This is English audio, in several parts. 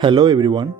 Hello everyone.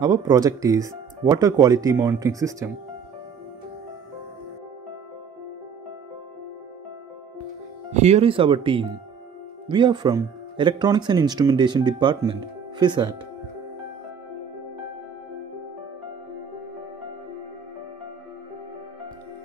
Our project is Water Quality Monitoring System. Here is our team. We are from Electronics and Instrumentation Department, FISAT.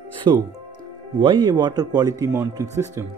So, why a water quality monitoring system?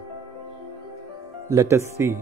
Let us see.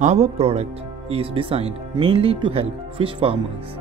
Our product is designed mainly to help fish farmers.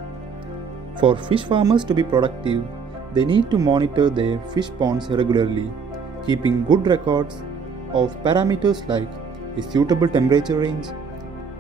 For fish farmers to be productive, they need to monitor their fish ponds regularly, keeping good records of parameters like a suitable temperature range,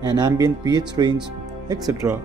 an ambient pH range, etc.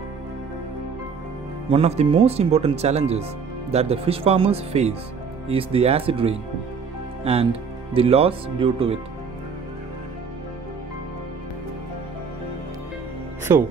One of the most important challenges that the fish farmers face is the acid rain and the loss due to it. So,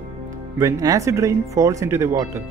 when acid rain falls into the water,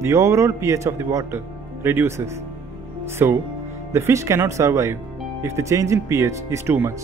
the overall pH of the water reduces. So, the fish cannot survive if the change in pH is too much.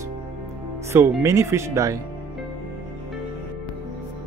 So, many fish die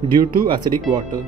due to acidic water.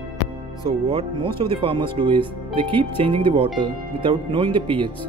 So, what most of the farmers do is they keep changing the water without knowing the pH,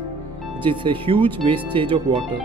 which is a huge wastage of water.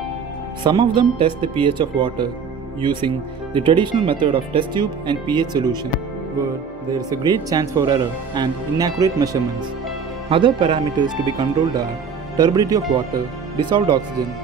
Some of them test the pH of water using the traditional method of test tube and pH solution, there is a great chance for error and inaccurate measurements. Other parameters to be controlled are turbidity of water, dissolved oxygen,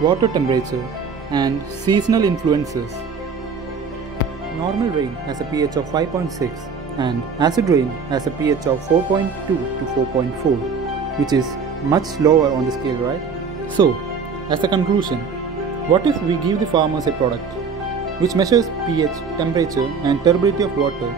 water temperature, and seasonal influences. Normal rain has a pH of 5.6 and acid rain has a pH of 4.2 to 4.4, which is much lower on the scale, right? So, as a conclusion, what if we give the farmers a product which measures pH, temperature, and turbidity of water,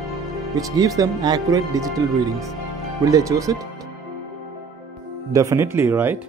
which gives them accurate digital readings? Will they choose it? Definitely, right?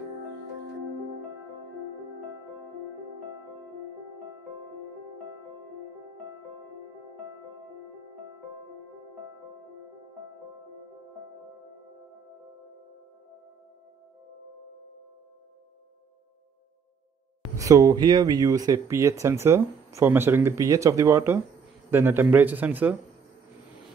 So here we use a pH sensor for measuring the pH of the water, then a temperature sensor,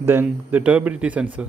then the turbidity sensor.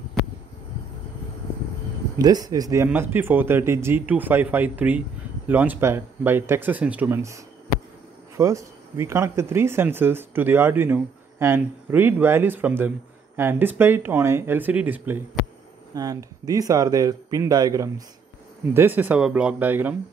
This is the MSP 430 G2553 launchpad by Texas Instruments. First, we connect the three sensors to the Arduino and read values from them and display it on a LCD display. And these are their pin diagrams. This is our block diagram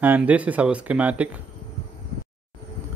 and this is our schematic.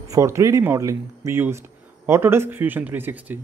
For 3D modeling, we used Autodesk Fusion 360.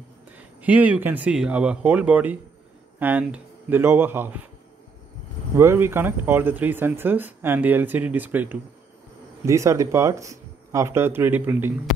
Here you can see our whole body and the lower half, where we connect all the three sensors and the LCD display too. These are the parts after 3D printing.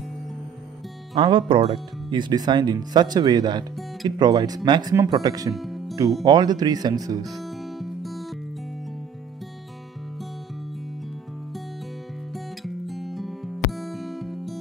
Our product is designed in such a way that it provides maximum protection to all the three sensors.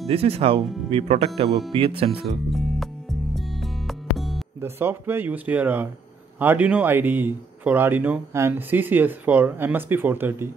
This is how we protect our pH sensor. The software used here are Arduino IDE for Arduino and CCS for MSP430.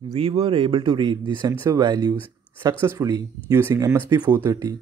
We were able to read the sensor values successfully using MSP430.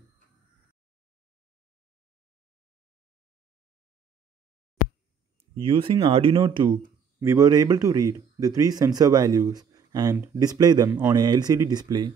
Using Arduino 2, we were able to read the three sensor values and display them on a LCD display.